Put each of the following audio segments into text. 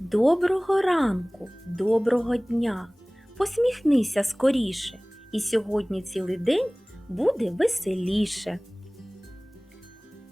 Доброго ранку, доброго дня. Посміхнися скоріше, і сьогодні цілий день буде веселіше.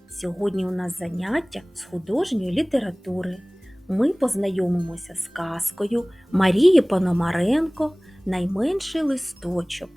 Сьогодні у нас заняття з художньої літератури. Ми познайомимося з казкою Марії Пономаренко Найменший листочок.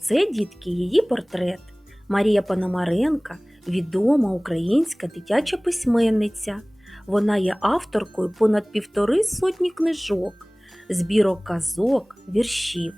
Це дітки її портрет. Марія Пономаренка відома українська дитяча письменниця. Вона є авторкою понад півтори сотні книжок, збірок казок, віршів.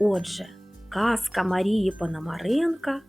Отже, казка Марії Пономаренка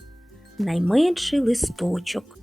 Найменший листочок.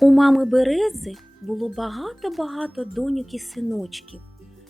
У мами Берези було багато-багато доньок і синочків,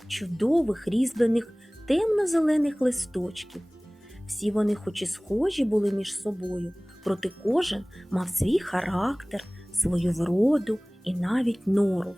чудових різьблених темно-зелених листочків. Всі вони, хоч і схожі були між собою, проте кожен мав свій характер, свою вроду і навіть нору.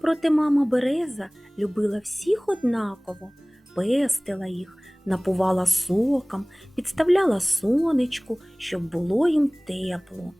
Проте мама Береза любила всіх однаково, пестила їх, напувала соком, підставляла сонечку, щоб було їм тепло.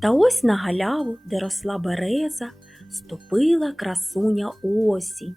Та ось на галяву, де росла береза, ступила красуня осінь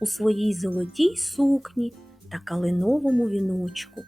у своїй золотій сукні та калиновому віночку.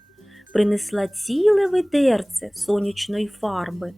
Принесла ціле ведерце сонячної фарби,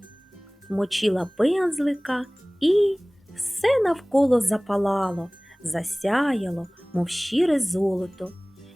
мочила пензлика і все навколо запалало, засяяло, мов щире золото.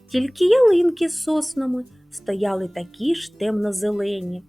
Тільки ялинки з соснами стояли такі ж темно-зелені.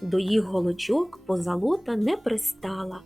До їх голочок позолота не пристала,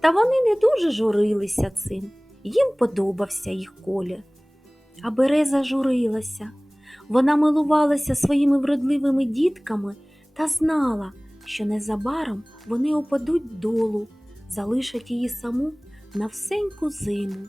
та вони не дуже журилися цим. Їм подобався їх колір. А береза журилася. Вона милувалася своїми вродливими дітками та знала, що незабаром вони опадуть долу, залишать її саму на всеньку зиму.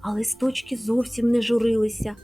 А листочки зовсім не журилися,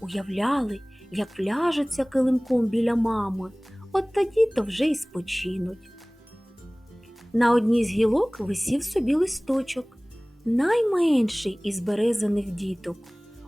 уявляли, як вляжуться килимком біля мами, от тоді то вже й спочинуть. На одній з гілок висів собі листочок, найменший із березаних діток.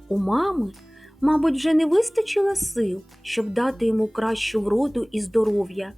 У мами, мабуть, вже не вистачило сил, щоб дати йому кращу вроду і здоров'я.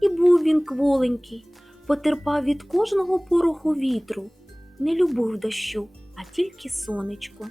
І був він кволенький, потерпав від кожного пороху вітру, не любив дощу, а тільки сонечко.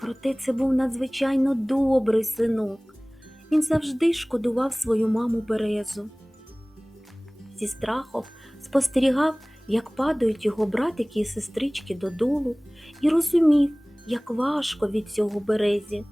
Проте це був надзвичайно добрий синок. Він завжди шкодував свою маму березу. Зі страхом спостерігав, як падають його братики і сестрички додолу, і розумів, як важко від цього березі.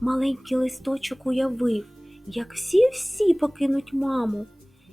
Маленький листочок уявив, як всі-всі покинуть маму,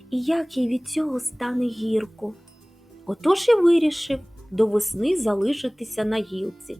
і як їй від цього стане гірко. Отож і вирішив до весни залишитися на гілці.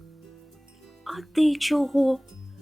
А ти чого?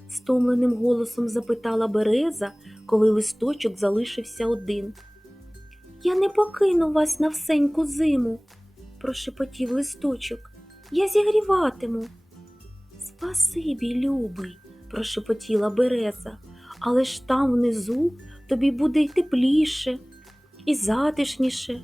стомленим голосом запитала Береза, коли листочок залишився один. Я не покину вас на всеньку зиму, прошепотів листочок. Я зігріватиму. Спасибі, любий, прошепотіла Береза, але ж там внизу тобі буде й тепліше, і затишніше.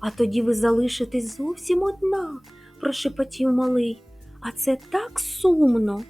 А тоді ви залишитесь зовсім одна, прошепотів малий, а це так сумно.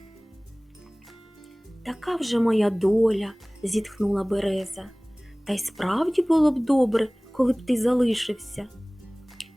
Така вже моя доля, зітхнула Береза. Та й справді було б добре, коли б ти залишився.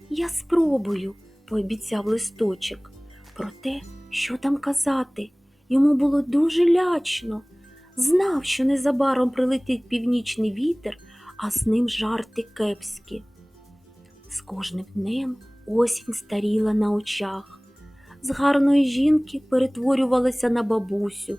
Я спробую, пообіцяв листочок. Проте, що там казати, йому було дуже лячно. Знав, що незабаром прилетить північний вітер, а з ним жарти кепські. З кожним днем осінь старіла на очах, з гарної жінки перетворювалася на бабусю.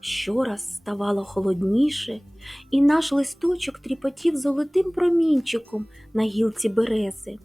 Щораз ставало холодніше, і наш листочок тріпотів золотим промінчиком на гілці берези.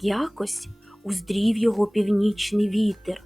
Якось уздрів його північний вітер.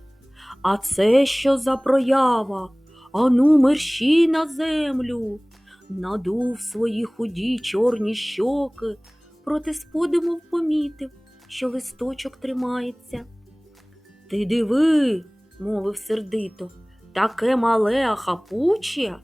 А це що за проява? Ану, мерщій на землю. Надув свої худі чорні щоки, проти сподимов помітив, що листочок тримається. Ти диви, мовив сердито, таке мале, а хапуче.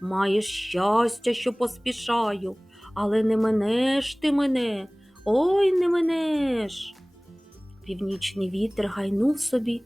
Маєш щастя, що поспішаю, але не менеш ти мене, ой не менеш. Північний вітер гайнув собі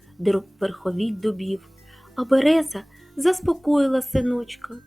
верховіть дубів, а береза заспокоїла синочка.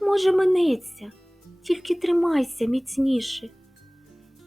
Може, минеться, тільки тримайся міцніше.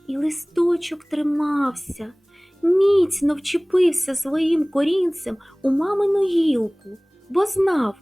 І листочок тримався, міцно вчепився своїм корінцем у мамину гілку, бо знав,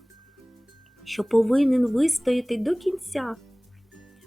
що повинен вистояти до кінця.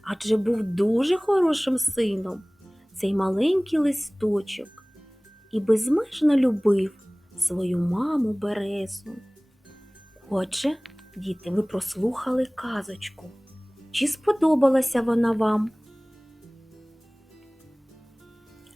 Адже був дуже хорошим сином цей маленький листочок і безмежно любив свою маму Березу. Отже, діти, ви прослухали казочку. Чи сподобалася вона вам?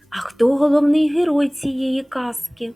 А хто головний герой цієї казки?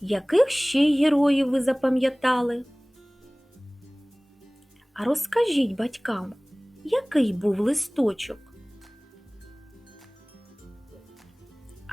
Яких ще героїв ви запам'ятали? А розкажіть батькам, який був листочок?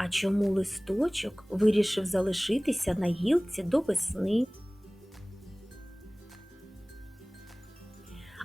А чому листочок вирішив залишитися на гілці до весни?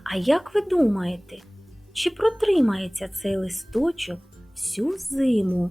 А як ви думаєте, чи протримається цей листочок всю зиму?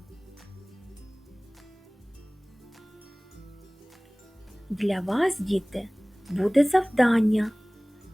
Для вас, діти, буде завдання.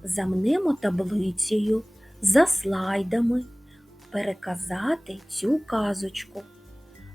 Замнемо таблицею за слайдами переказати цю казочку.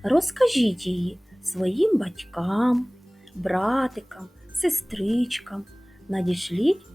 Розкажіть її своїм батькам, братикам, сестричкам. Надішліть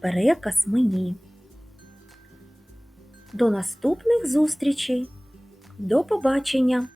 переказ мені. До наступних зустрічей. До побачення!